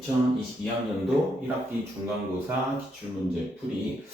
2022학년도 1학기 중간고사 기출문제 풀이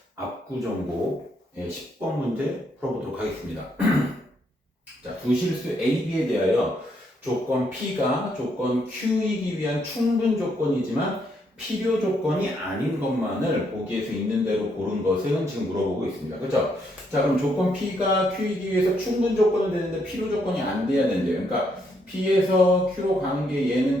압구정고의 10번 문제 풀어보도록 하겠습니다. 자, 부실수 A, B에 대하여 조건 P가 조건 Q이기 위한 충분 조건이지만 필요 조건이 아닌 것만을 보기에서 있는 대로 고른 것은 지금 물어보고 있습니다. 그렇죠? 자, 그럼 조건 P가 Q이기 위해서 충분 조건은 되는데 필요 조건이 안 돼야 된대요. 그러니까 P에서 Q로 가는 게 얘는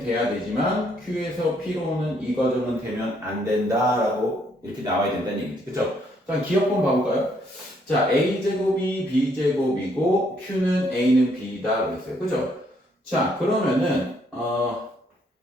돼야 되지만 Q에서 P로는 이 과정은 되면 안 된다라고 이렇게 나와야 된다는 얘기죠. 그렇죠? 자, 기억번 봐볼까요? 자, A제곱이 B제곱이고 Q는 A는 B다 그랬어요. 그죠? 자, 그러면은 어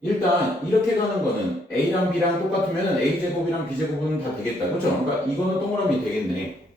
일단 이렇게 가는 거는 A랑 B랑 똑같으면 A제곱이랑 B제곱은 다 되겠다. 그죠? 그러니까 이거는 동그라미 되겠네.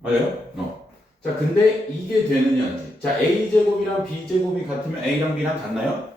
맞아요? 어. 자, 근데 이게 되느냐지. 자, A제곱이랑 B제곱이 같으면 A랑 B랑 같나요?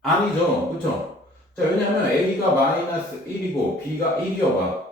아니죠. 그쵸? 자, 왜냐면 A가 마이너스 1이고 B가 1이어봐.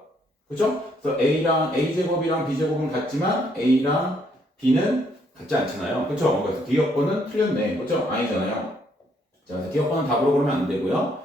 그죠? 그래서 A랑 A제곱이랑 B제곱은 같지만 A랑 B는 같지 않잖아요. 그쵸? 그래서 기억번은 틀렸네. 그죠? 아니잖아요. 자, 그래서 기억번은 답으로 그러면 안 되고요.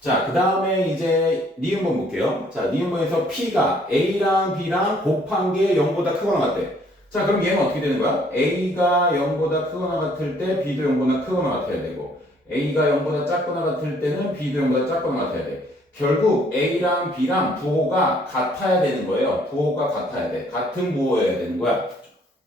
자, 그 다음에 이제 니은번 볼게요. 자, 니은번에서 P가 A랑 B랑 곱한 게 0보다 크거나 같대. 자, 그럼 얘는 어떻게 되는 거야? A가 0보다 크거나 같을 때 B도 0보다 크거나 같아야 되고 A가 0보다 작거나 같을 때는 B도 0보다 작거나 같아야 돼. 결국 A랑 B랑 부호가 같아야 되는 거예요. 부호가 같아야 돼. 같은 부호여야 되는 거야.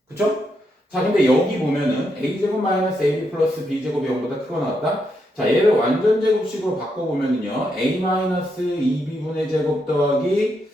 그쵸? 자, 근데 여기 보면은 A제곱 마이너스 AB 플러스 B제곱이 0보다 크거나 같다? 자, 얘를 완전 제곱식으로 바꿔보면은요, A 마이너스 2B분의 제곱 더하기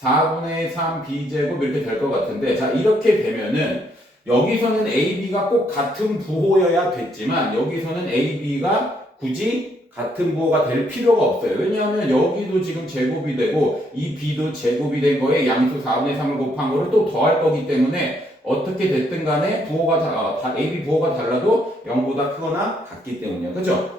4분의 3B제곱 이렇게 될 것 같은데, 자, 이렇게 되면은 여기서는 AB가 꼭 같은 부호여야 됐지만, 여기서는 AB가 굳이 같은 부호가 될 필요가 없어요. 왜냐하면 여기도 지금 제곱이 되고, 이 B도 제곱이 된 거에 양수 4분의 3을 곱한 거를 또 더할 거기 때문에, 어떻게 됐든 간에 부호가 다, 아, 다 AB 부호가 달라도 0보다 크거나 같기 때문이야. 그죠?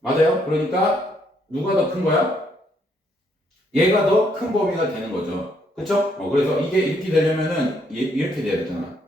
맞아요? 그러니까 누가 더 큰 거야? 얘가 더 큰 범위가 되는 거죠. 그쵸? 어, 그래서 이게 이렇게 되려면은 얘- 이렇게 돼야 되잖아.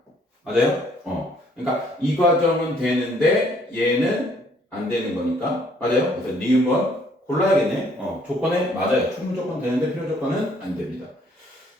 맞아요? 어. 그러니까 이 과정은 되는데 얘는 안 되는 거니까. 맞아요? 그래서 니은 번 골라야겠네. 어, 조건에 맞아요. 충분 조건 되는데 필요 조건은 안 됩니다.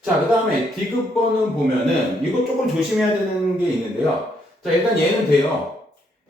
자, 그 다음에 디귿번은 보면은 이거 조금 조심해야 되는 게 있는데요. 자, 일단 얘는 돼요.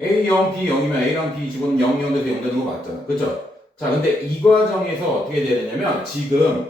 A 0, B 0이면 A랑 B 집어넣으면 0, 0 돼서 0 되는 거 맞잖아. 그쵸? 자, 근데 이 과정에서 어떻게 돼야 되냐면 지금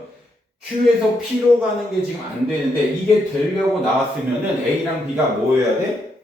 Q에서 P로 가는 게 지금 안 되는데 이게 되려고 나왔으면은 A랑 B가 뭐여야 돼?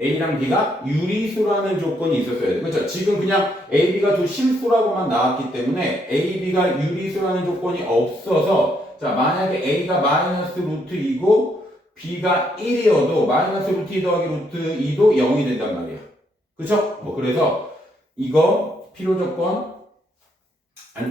A랑 B가 유리수라는 조건이 있었어야 돼. 그쵸? 지금 그냥 A, B가 두 실수라고만 나왔기 때문에 A, B가 유리수라는 조건이 없어서 자, 만약에 A가 마이너스 루트 2고 B가 1이어도 마이너스 루트 2 더하기 루트 2도 0이 된단 말이야. 그쵸? 뭐 그래서 이거 필요 조건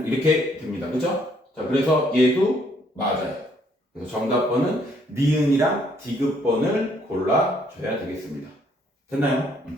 이렇게 됩니다. 그쵸? 자, 그래서 얘도 맞아요. 그래서 정답번은 니은이랑 디귿번을 골라줘야 되겠습니다. 됐나요? 음.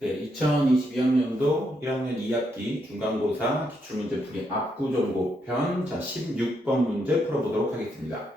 네, 2022학년도 1학년 2학기 중간고사 기출문제 풀이 압구정고편 자 16번 문제 풀어보도록 하겠습니다.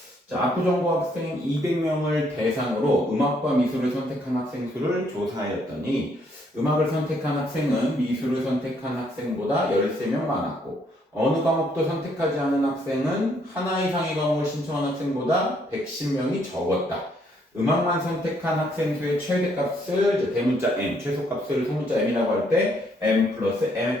자, 압구정고 학생 200명을 대상으로 음악과 미술을 선택한 학생 수를 조사하였더니 음악을 선택한 학생은 미술을 선택한 학생보다 13명 많았고 어느 과목도 선택하지 않은 학생은 하나 이상의 과목을 신청한 학생보다 110명이 적었다. 음악만 선택한 학생 수의 최대값을 대문자 m, 최소값을 소문자 m이라고 할 때 m 플러스 m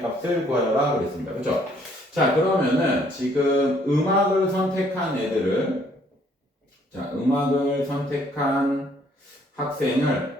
값을 구하라 그랬습니다. 그렇죠? 자, 그러면은 지금 음악을 선택한 애들을 자, 음악을 선택한 학생을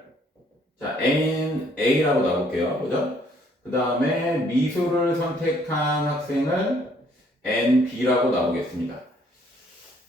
자, n a라고 나올게요. 그죠? 그 다음에 미술을 선택한 학생을 n b라고 나오겠습니다.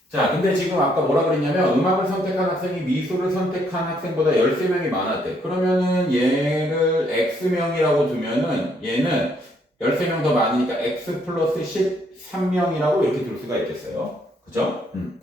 자, 근데 지금 아까 뭐라 그랬냐면 음악을 선택한 학생이 미술을 선택한 학생보다 13명이 많았대. 그러면은 얘를 x명이라고 두면은 얘는 13명 더 많으니까 x 플러스 13명이라고 이렇게 둘 수가 있겠어요. 그죠? 음.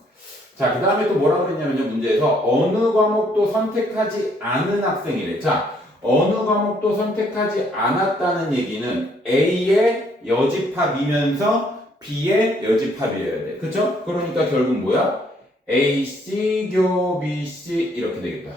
자, 그 다음에 또 뭐라 그랬냐면요, 문제에서 어느 과목도 선택하지 않은 학생이래. 자, 어느 과목도 선택하지 않았다는 얘기는 A의 여집합이면서 B의 여집합이어야 돼. 그쵸? 그러니까 결국 뭐야? AC 교 BC 이렇게 되겠다.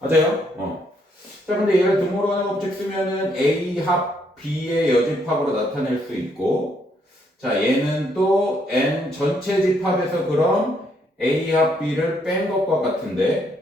맞아요? 어. 자, 근데 얘를 등호로 가는 법칙 쓰면은 A 합 B의 여집합으로 나타낼 수 있고, 자, 얘는 또 n 전체 집합에서 그럼 a 합 b를 뺀 것과 같은데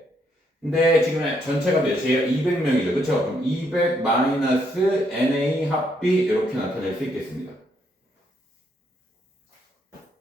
근데 지금 전체가 몇이에요? 200명이죠. 그쵸? 그럼 200 마이너스 na 합 b 이렇게 나타낼 수 있겠습니다.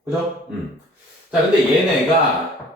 그죠? 음. 자, 근데 얘네가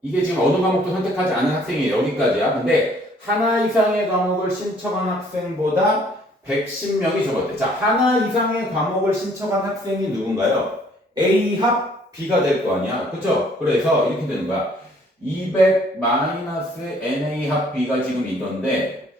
이게 지금 어느 과목도 선택하지 않은 학생이 여기까지야. 근데 하나 이상의 과목을 신청한 학생보다 110명이 적었대. 자, 하나 이상의 과목을 신청한 학생이 누군가요? A 합 B가 될 거 아니야. 그죠? 그래서 이렇게 되는 거야. 200 마이너스 NA 합 B가 지금 이건데,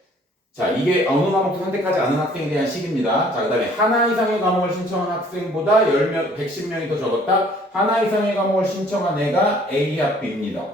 자, 이게 어느 과목도 선택하지 않은 학생에 대한 식입니다. 자, 그 다음에 하나 이상의 과목을 신청한 학생보다 10명, 110명이 더 적었다. 하나 이상의 과목을 신청한 애가 A 합 B입니다.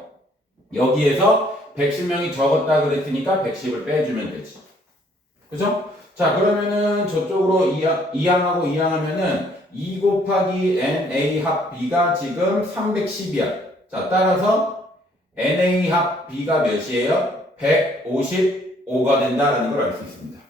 여기에서 110명이 적었다 그랬으니까 110을 빼주면 되지. 그죠? 자, 그러면은 저쪽으로 이항, 이항하고 이항하면은 2 곱하기 NA 합 B가 지금 310이야. 자, 따라서 NA 합 B가 몇이에요? 155가 된다라는 걸 알 수 있습니다.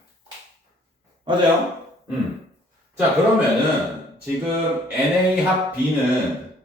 맞아요? 음. 자, 그러면은 지금 NA 합 B는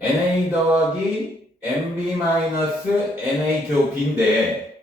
NA 더하기 MB 마이너스 NA 교 B인데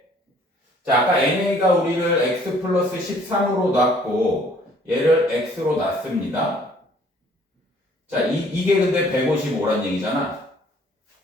자, 아까 NA가 우리를 x 플러스 13으로 놨고 얘를 x로 놨습니다. 자, 이, 이게 근데 155란 얘기잖아.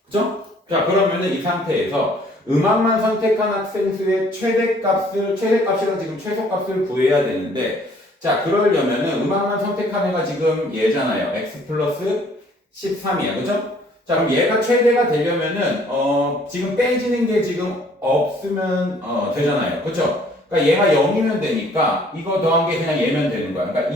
그죠? 자, 그러면은 이 상태에서 음악만 선택한 학생 수의 최대값을, 최대값이랑 지금 최소값을 구해야 되는데 자, 그러려면은 음악만 선택한 애가 지금 얘잖아요. x 플러스 13이야. 그죠? 자, 그럼 얘가 최대가 되려면은, 어, 지금 빼지는 게 지금 없으면, 어, 되잖아요. 그쵸? 그러니까 얘가 0이면 되니까, 이거 더한 게 그냥 얘면 되는 거야. 그러니까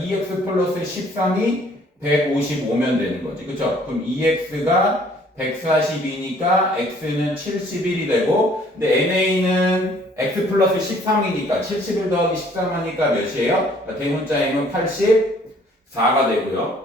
2x 플러스 13이 155면 되는 거지. 그쵸? 그럼 2x가 142니까 x는 71이 되고, 근데 na는 x 플러스 13이니까 71 더하기 13 하니까 몇이에요? 그러니까 대문자 m은 84가 되고요.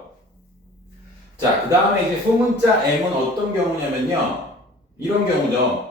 자, 그 다음에 이제 소문자 M은 어떤 경우냐면요. 이런 경우죠.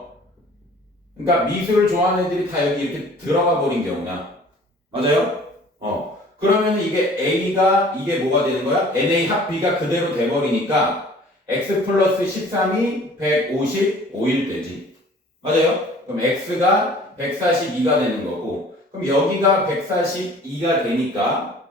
그러니까 미술을 좋아하는 애들이 다 여기 이렇게 들어가 버린 경우야. 맞아요? 어. 그러면 이게 A가, 이게 뭐가 되는 거야? NA 합 B가 그대로 돼버리니까 X 플러스 13이 155일 되지. 맞아요? 그럼 X가 142가 되는 거고, 그럼 여기가 142가 되니까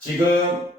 지금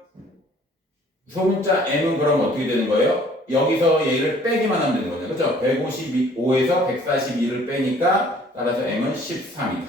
소문자 m은 그럼 어떻게 되는 거예요? 여기서 얘를 빼기만 하면 되는 거죠. 그렇죠? 155에서 142를 빼니까 따라서 m은 13이다.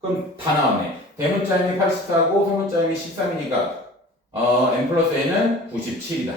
그럼 다 나왔네. 대문자 m이 84고 소문자 m이 13이니까 어, m 플러스 n은 97이다.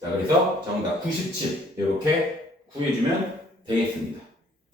자, 그래서 정답 97 이렇게 구해주면 되겠습니다.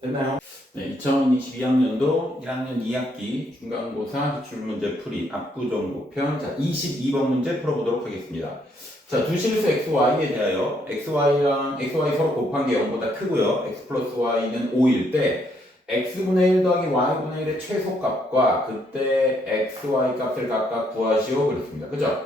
됐나요? 네, 2022학년도 1학년 2학기 중간고사 기출문제 풀이 압구정고편 자 22번 문제 풀어보도록 하겠습니다. 자, 두 실수 xy에 대하여 xy랑 xy 서로 곱한 게 0보다 크고요. x 플러스 y는 5일 때 x분의 1 더하기 y분의 1의 최소값과 그때 xy 값을 각각 구하시오 그랬습니다. 그죠?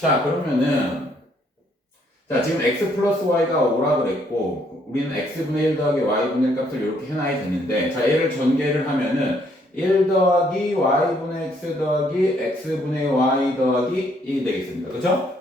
자, 그러면은 자, 지금 x 플러스 y가 5라 그랬고 우리는 x분의 1 더하기 y분의 1 값을 이렇게 해놔야 되는데 자, 얘를 전개를 하면은 1 더하기 y분의 x 더하기 x분의 y 더하기 1이 되겠습니다. 그죠?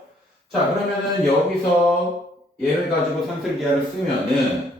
자, 그러면은 여기서 얘를 가지고 산술기하를 쓰면은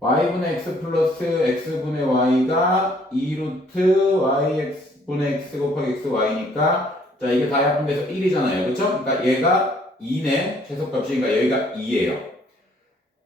y분의 x 플러스 x분의 y가 2루트 yx분의 x 곱하기 xy니까 자, 이게 다 약분돼서 1이잖아요. 그쵸? 그러니까 얘가 2네. 최소값이 그러니까 여기가 2예요.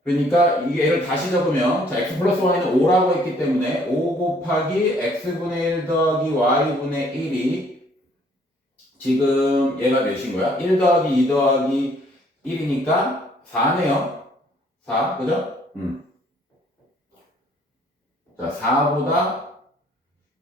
그러니까 이게 얘를 다시 적으면 자, x 플러스 y는 5라고 했기 때문에 5 곱하기 x분의 1 더하기 y분의 1이 지금 얘가 몇인 거야? 1 더하기 2 더하기 1이니까 4네요. 4, 그죠? 음. 자, 4보다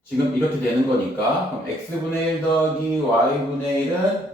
지금 이렇게 되는 거니까 그럼 x분의 1 더하기 y분의 1은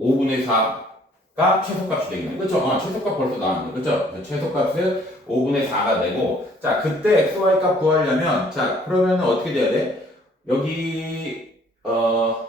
5분의 4가 최소값이 되겠네. 그쵸? 아, 최소값 벌써 나왔네. 그쵸? 최소값은 5분의 4가 되고 자, 그때 xy 값 구하려면 자, 그러면 어떻게 돼야 돼? 여기 어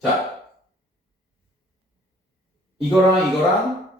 자, 이거랑 이거랑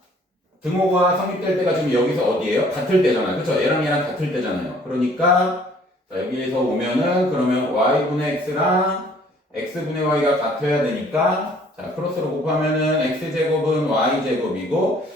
등호가 성립될 때가 지금 여기서 어디예요? 같을 때잖아요. 그쵸? 얘랑 얘랑 같을 때잖아요. 그러니까 자, 여기에서 오면은 그러면 y분의 x랑 x분의 y가 같아야 되니까 자 크로스로 곱하면은 x제곱은 y제곱이고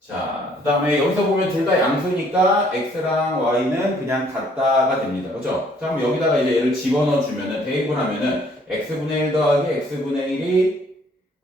자 그 다음에 여기서 보면 둘 다 양수니까 x랑 y는 그냥 같다가 됩니다 그죠? 자 그럼 여기다가 이제 얘를 집어넣어 주면은 대입을 하면은 x분의 1 더하기 x분의 1이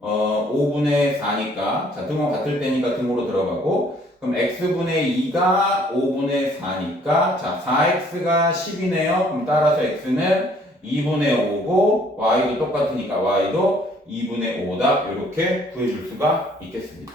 어 5분의 4니까. 자 등호 같을 때니까 등호로 들어가고. 그럼 x분의 2가 5분의 4니까. 자 4x가 10이네요. 그럼 따라서 x는 2분의 5고 y도 똑같으니까 y도 2분의 5다. 이렇게 구해줄 수가 있겠습니다.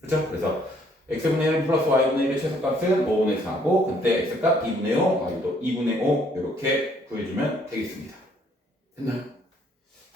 그렇죠? 그래서 x분의 1 플러스 y분의 1의 최소값은 5분의 4고 그때 x값 2분의 5 y도 2분의 5 이렇게 구해주면 되겠습니다. 됐나요?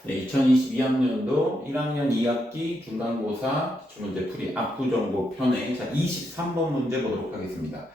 네, 2022학년도 1학년 2학기 중간고사 기출문제 풀이 압구정보 편의 자 23번 문제 보도록 하겠습니다.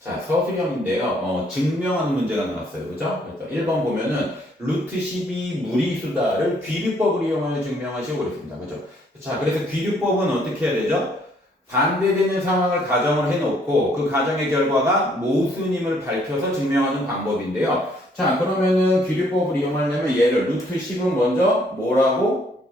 자 서술형인데요. 어, 증명하는 문제가 나왔어요. 그죠? 그래서 1번 보면은 루트 12 무리수다를 귀류법을 이용하여 증명하시고 그랬습니다. 그죠? 자 그래서 귀류법은 어떻게 해야 되죠? 반대되는 상황을 가정을 해놓고 그 가정의 결과가 모순임을 밝혀서 증명하는 방법인데요. 자, 그러면은 귀류법을 이용하려면 얘를 루트 10은 먼저 뭐라고?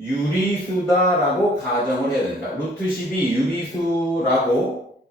유리수다라고 가정을 해야 되니까 루트 10이 유리수라고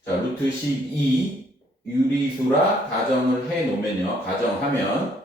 자, 루트 12 유리수라 가정을 해 놓으면요. 가정하면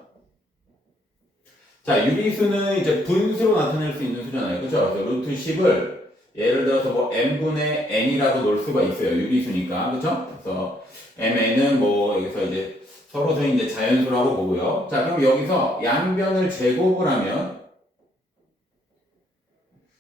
자, 유리수는 이제 분수로 나타낼 수 있는 수잖아요. 그죠? 그래서 루트 10을 예를 들어서 뭐 m분의 n이라도 놓을 수가 있어요. 유리수니까. 그죠? 그래서 mn은 뭐 여기서 이제 서로서 이제 자연수라고 보고요. 자, 그럼 여기서 양변을 제곱을 하면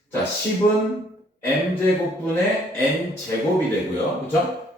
자, 10은 m제곱분의 n제곱이 되고요. 그죠?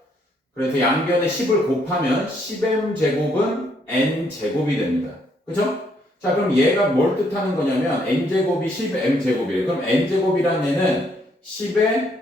그래서 양변에 10을 곱하면 10m제곱은 n제곱이 됩니다. 그죠? 자, 그럼 얘가 뭘 뜻하는 거냐면 n제곱이 10m제곱이에요. 그럼 n제곱이라는 애는 10의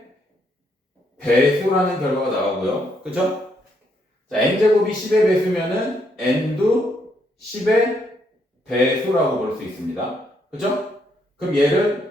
배수라는 결과가 나오고요. 그죠? 자, n제곱이 10의 배수면은 n도 10의 배수라고 볼 수 있습니다. 그죠? 그럼 얘를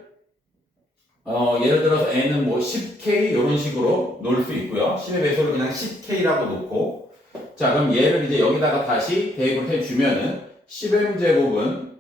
어, 예를 들어서 n은 뭐 10k 이런 식으로 놓을 수 있고요. 10의 배수를 그냥 10k라고 놓고 자, 그럼 얘를 이제 여기다가 다시 대입을 해주면은 10m 제곱은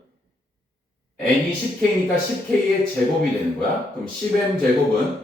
n이 10k니까 10k의 제곱이 되는 거야. 그럼 10m 제곱은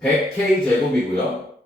100k 제곱이고요.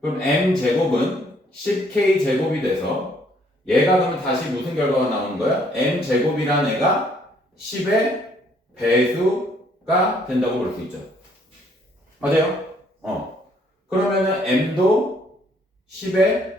그럼 m 제곱은 10k 제곱이 돼서 얘가 그러면 다시 무슨 결과가 나오는 거야? m 제곱이란 애가 10의 배수가 된다고 볼 수 있죠. 맞아요? 어. 그러면은 m도 10의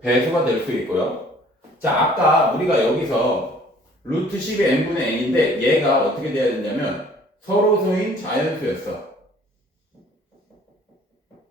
배수가 될 수 있고요. 자, 아까 우리가 여기서 루트 10의 n분의 n인데 얘가 어떻게 돼야 되냐면 서로소인 자연수였어.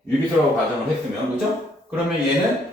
유기수라고 가정을 했으면, 그죠? 그러면 얘는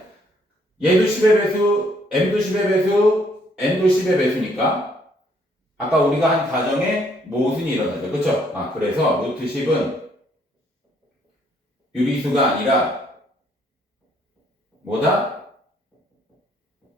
얘도 10의 배수, m도 10의 배수, n도 10의 배수니까 아까 우리가 한 가정에 모순이 일어나죠. 그쵸? 아, 그래서 루트 10은 유리수가 아니라 뭐다?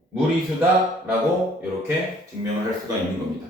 무리수다라고 이렇게 증명을 할 수가 있는 겁니다.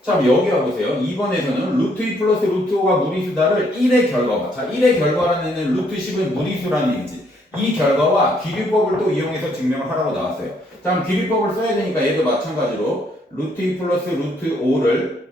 자, 그럼 여기 와보세요. 2번에서는 루트 2 플러스 루트 5가 무리수다를 1의 결과와, 자, 1의 결과라는 애는 루트 10은 무리수라는 얘기지. 이 결과와 귀류법을 또 이용해서 증명을 하라고 나왔어요. 자, 그럼 귀류법을 써야 되니까 얘도 마찬가지로 루트 2 플러스 루트 5를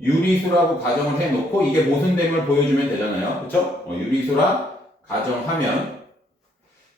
유리수라고 가정을 해놓고 이게 모순됨을 보여주면 되잖아요. 그쵸? 어, 유리수라 가정하면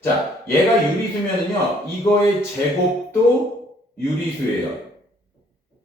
자, 얘가 유리수면은요, 이거의 제곱도 유리수예요.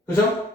그죠?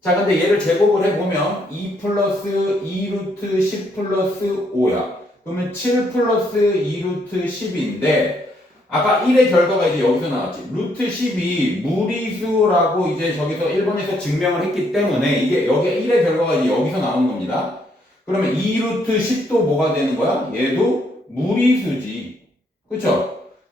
자, 근데 얘를 제곱을 해보면 2 플러스 2 루트 10 플러스 5야. 그러면 7 플러스 2 루트 10인데, 아까 1의 결과가 이제 여기서 나왔지. 루트 10이 무리수라고 이제 저기서 1번에서 증명을 했기 때문에 이게 여기 1의 결과가 이제 여기서 나오는 겁니다. 그러면 2 루트 10도 뭐가 되는 거야? 얘도 무리수지. 그쵸?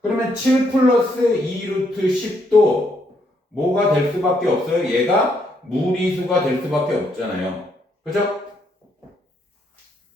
그러면 7 플러스 2 루트 10도 뭐가 될 수밖에 없어요? 얘가 무리수가 될 수밖에 없잖아요. 그죠?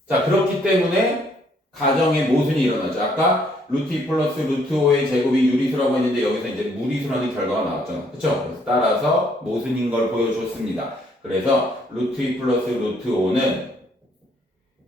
자, 그렇기 때문에 가정의 모순이 일어나죠. 아까 루트 2 플러스 루트 5의 제곱이 유리수라고 했는데 여기서 이제 무리수라는 결과가 나왔죠. 그쵸? 따라서 모순인 걸 보여줬습니다. 그래서 루트 2 플러스 루트 5는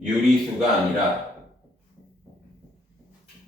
유리수가 아니라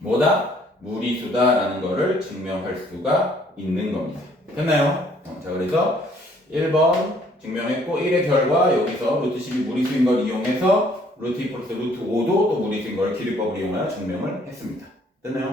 뭐다? 무리수다라는 거를 증명할 수가 있는 겁니다. 됐나요? 어. 자, 그래서 1번 증명했고 1의 결과 여기서 루트 10이 무리수인 걸 이용해서 루트 2 플러스 루트 5도 또 무리수인 걸 기립법을 이용하여 증명을 했습니다. 됐나요?